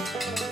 Música